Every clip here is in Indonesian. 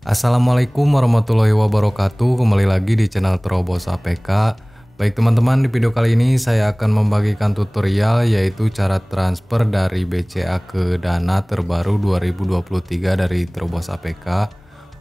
Assalamualaikum warahmatullahi wabarakatuh. Kembali lagi di channel Terobos APK Baik teman-teman di video kali ini saya akan membagikan tutorial yaitu cara transfer dari BCA ke dana terbaru 2023 dari Terobos APK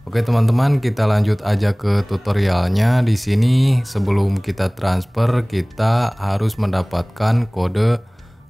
Oke teman-teman kita lanjut aja ke tutorialnya. Di sini sebelum kita transfer kita harus mendapatkan kode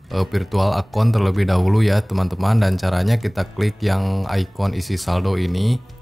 uh, virtual account terlebih dahulu ya teman-teman. Dan caranya kita klik yang icon isi saldo ini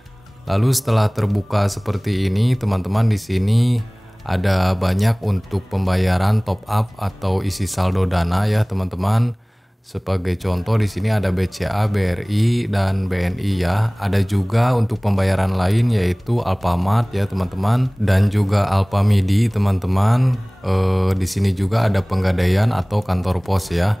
Lalu setelah terbuka seperti ini, teman-teman di sini ada banyak untuk pembayaran top up atau isi saldo dana ya, teman-teman. Sebagai contoh di sini ada BCA, BRI dan BNI ya. Ada juga untuk pembayaran lain yaitu Alfamart ya teman-teman dan juga Alpamidi teman-teman. E, di sini juga ada penggadaian atau kantor pos ya.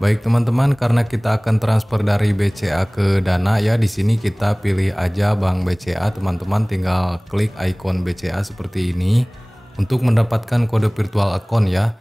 Baik teman-teman karena kita akan transfer dari BCA ke Dana ya di sini kita pilih aja Bank BCA teman-teman tinggal klik icon BCA seperti ini untuk mendapatkan kode virtual account ya.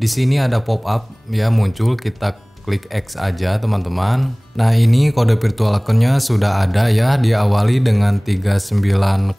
Di sini ada pop up ya muncul kita klik X aja teman-teman. Nah ini kode virtual akunnya sudah ada ya diawali dengan 3901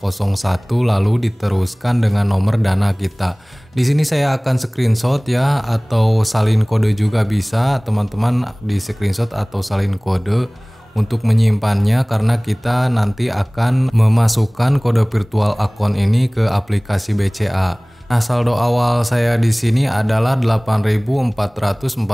lalu diteruskan dengan nomor dana kita. Di sini saya akan screenshot ya atau salin kode juga bisa teman-teman di screenshot atau salin kode untuk menyimpannya karena kita nanti akan memasukkan kode virtual akun ini ke aplikasi BCA. Nah, saldo awal saya di sini adalah 8.448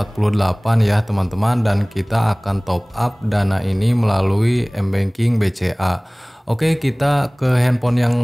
ya, teman-teman dan kita akan top up dana ini melalui M-Banking BCA. Oke, kita ke handphone yang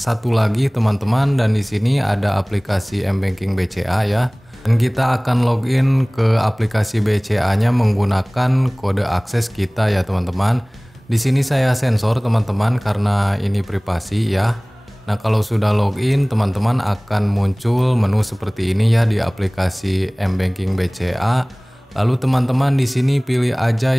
satu lagi, teman-teman, dan di sini ada aplikasi M-Banking BCA ya. Dan kita akan login ke aplikasi BCA-nya menggunakan kode akses kita ya, teman-teman. Di sini saya sensor, teman-teman, karena ini privasi ya. Nah, kalau sudah login, teman-teman akan muncul menu seperti ini ya di aplikasi M-Banking BCA. Lalu teman-teman di sini pilih aja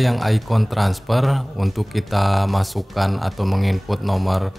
yang icon transfer untuk kita masukkan atau menginput nomor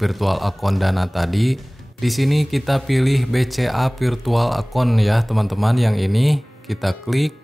virtual account Dana tadi. Di sini kita pilih BCA virtual account ya, teman-teman. Yang ini kita klik.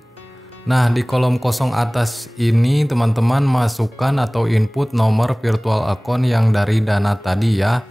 Nah, di kolom kosong atas ini teman-teman masukkan atau input nomor virtual account yang dari Dana tadi ya.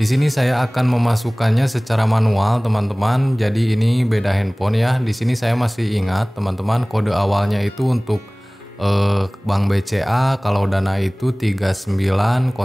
Di sini saya akan memasukkannya secara manual teman-teman. Jadi ini beda handphone ya. Di sini saya masih ingat teman-teman kode awalnya itu untuk eh, Bank BCA kalau dana itu 3901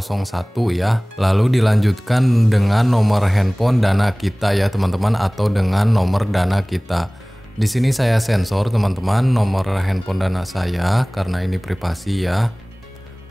ya. Lalu dilanjutkan dengan nomor handphone dana kita ya teman-teman atau dengan nomor dana kita. Di sini saya sensor teman-teman nomor handphone dana saya karena ini privasi ya.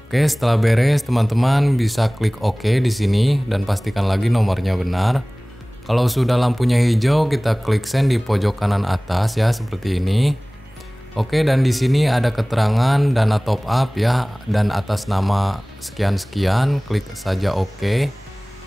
Oke, setelah beres teman-teman bisa klik OK di sini dan pastikan lagi nomornya benar. Kalau sudah lampunya hijau, kita klik send di pojok kanan atas ya seperti ini. Oke, dan di sini ada keterangan dana top up ya dan atas nama sekian-sekian, klik saja OK.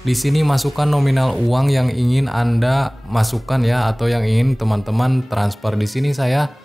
Di sini masukkan nominal uang yang ingin Anda masukkan ya atau yang ingin teman-teman transfer. Di sini saya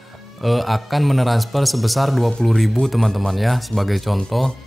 eh, akan mentransfer sebesar 20.000 teman-teman ya sebagai contoh.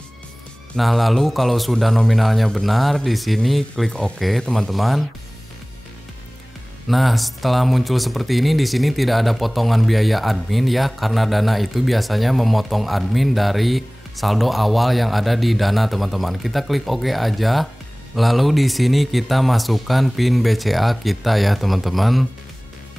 Nah, lalu kalau sudah nominalnya benar, di sini klik OK, teman-teman. Nah, setelah muncul seperti ini, di sini tidak ada potongan biaya admin ya, karena dana itu biasanya memotong admin dari saldo awal yang ada di dana, teman-teman. Kita klik OK aja. Lalu di sini kita masukkan PIN BCA kita ya, teman-teman.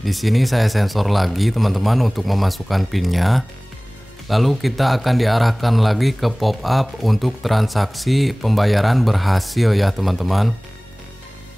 Di sini saya sensor lagi, teman-teman, untuk memasukkan PIN-nya. Lalu kita akan diarahkan lagi ke pop up untuk transaksi pembayaran berhasil ya teman-teman.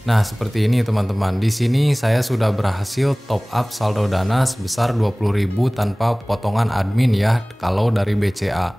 Nah, seperti ini teman-teman. Di sini saya sudah berhasil top up saldo dana sebesar 20.000 tanpa potongan admin ya kalau dari BCA.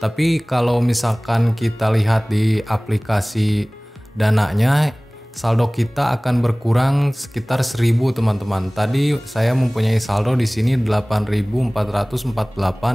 Tapi kalau misalkan kita lihat di aplikasi dananya saldo kita akan berkurang sekitar 1000 teman-teman. Tadi saya mempunyai saldo di sini 8448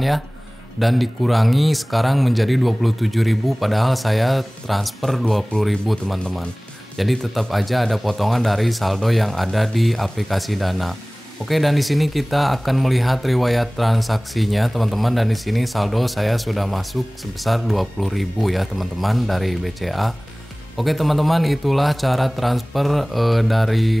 ya dan dikurangi sekarang menjadi 27.000 padahal saya transfer 20.000 teman-teman. Jadi tetap aja ada potongan dari saldo yang ada di aplikasi Dana. Oke, dan di sini kita akan melihat riwayat transaksinya teman-teman dan di sini saldo saya sudah masuk sebesar 20.000 ya teman-teman dari BCA. Oke teman-teman itulah cara transfer eh, dari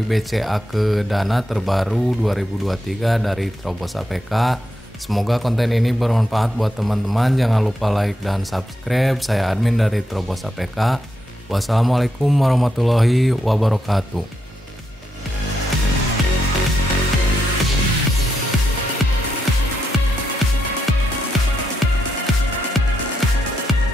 BCA ke Dana terbaru 2023 dari Trobos APK. Semoga konten ini bermanfaat buat teman-teman. Jangan lupa like dan subscribe. Saya admin dari Trobos APK. Wassalamualaikum warahmatullahi wabarakatuh.